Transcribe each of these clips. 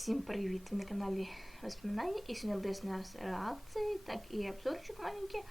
Всім привіт! Ви на каналі Воспоминания. И сегодня будет у нас реакции, так и обзорчик маленький.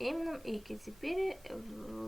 И Кэти Перри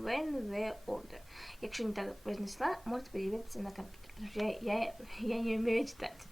When the Order. Якщо не так произнесла, можете появиться на компьютере, потому что я, я, я не умею читать.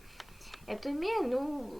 Я то умею, ну,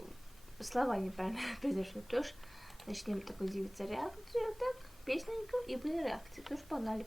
слова неправильно произношу. Тоже начнем такой дивиться реакцию, так, песненьку, и будет реакция. Тоже погнали.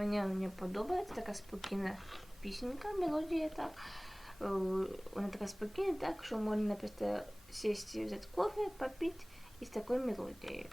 Мені, мені подобається така спокійна пісенька, мелодія так. Вона така спокійна, так, що можна просто сісти, взяти кофе, попити із такою мелодією.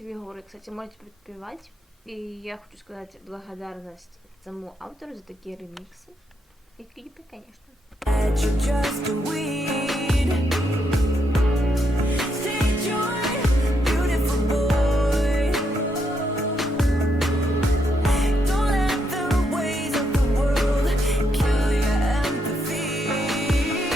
Красиві гори, кстати, можете підпівати. І я хочу сказати благодарність цьому автору за такі ремікси. І кліпи, звісно.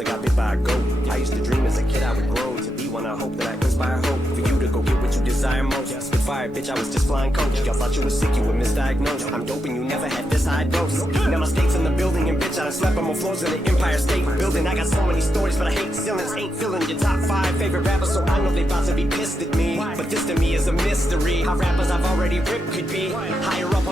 Got bit by a goat. I used to dream as a kid I would grow to be one. I hope that I inspire hope for you to go get what you desire most. Spit fire, bitch. I was just flying coach. Y'all thought you were sick, you were misdiagnosed. I'm doping, you never had this high dose. Now my state's in the building, and bitch, I done slept on more floors in the Empire State Building. I got so many stories, but I hate ceilings. Ain't filling your top five favorite rappers, so I know they about to be pissed at me. But this to me is a mystery. How rappers I've already ripped could be higher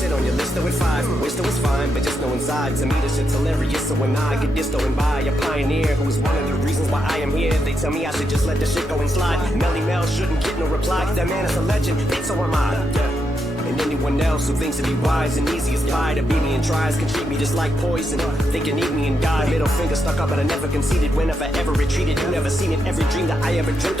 Sit on your list with five. Wish that was fine, but just know inside to me this shit's hilarious. So when I get dissed and by a pioneer who is one of the reasons why I am here, they tell me I should just let the shit go and slide. Melly Mel shouldn't get no reply. that man is a legend. So am I. Yeah. And anyone else who thinks it'd be wise and easy as pie to beat me and tries can treat me just like poison. They can eat me and die. Middle finger stuck up, but I never conceded. Whenever ever retreated, you never seen it. Every dream that I ever dreamt,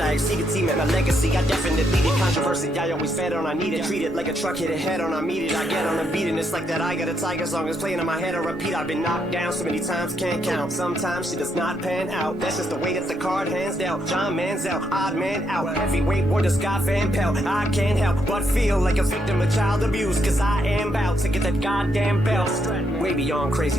I exceeded. Man, my legacy, I definitely did controversy. I always fed on, I need it. Treat it like a truck hit a head on, I meet it. I get on a beat and it's like that. I got a tiger song is playing in my head. I repeat, I've been knocked down so many times, can't count. Sometimes she does not pan out. That's just the way that the card hands dealt. John Manziel, odd man out. Heavyweight warrior Scott Van Pelt. I can't help but feel like a victim of child abuse. Cause I am about to get that goddamn belt. Way beyond crazy,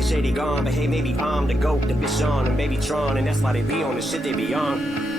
shady gone. But hey, maybe I'm the goat, the bitch on, and baby Tron. And that's why they be on the shit they be on.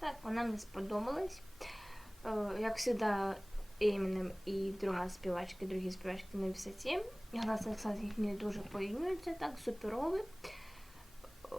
Так, вона мені сподобалась. Е, Як завжди, Емінем і друга співачка, другі співачки на висоті. Кстати, їх не дуже порівнюються, так, суперові. Е,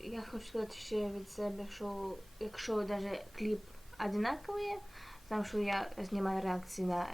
Я хочу сказати ще від себе, що якщо навіть кліп одинаковий, там що я знімаю реакції на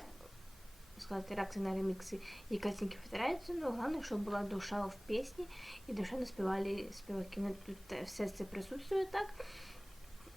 сказати, реакції на ремікси і картинки повторяються, ну головне, щоб була душа в пісні і душевно співали співаки. Ну, тут все це присутствує так.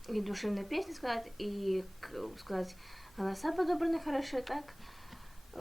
І душевна пісня сказати, і к- сказати, голоса подобрані хорошо, так.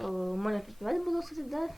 Е, Можна підспівати було сказати, да.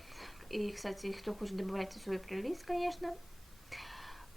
І, кстати, хто хоче додавати свій плейлист, звісно.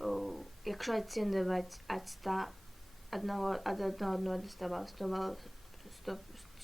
Е, Якщо оцінювати від 100 одного, від 1 до 100 балів, 100 балів, 100%,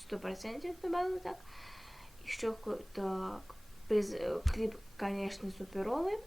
100% 100 балів, так. І що так, приз, е, кліп, звісно, суперовий,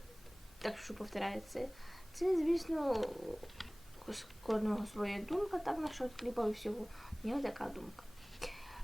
так що повторяється. Це, звісно, кожного своя думка, так, насчет кліпа і всього. Нього така думка.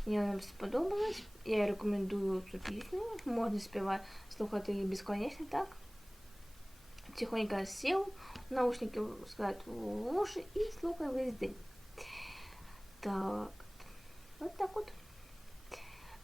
Мені вона сподобалась. Я рекомендую цю пісню. Можна співати, слухати її безконечно, так. Тихонько сів, наушники сказати в уші і слухай весь день. Так. От так от.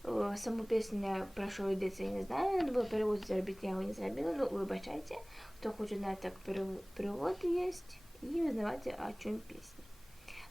Е, Саму пісню, про що йдеться, я не знаю. Було перевод зробити, я його не зробила. Ну, вибачайте. Хто хоче знати, так перевод є. І узнавайте, о чому пісня.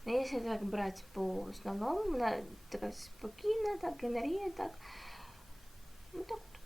Но если так брать по основному, вона така спокійна, так, енергія, так. Ну так от.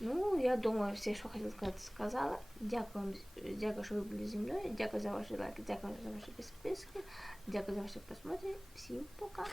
Ну, я думаю, все, що хотіла сказати, сказала. Дякую вам, дякую, що ви були зі мною. Дякую за ваші лайки, дякую за ваші підписки, дякую за ваші просмотри. Всім пока.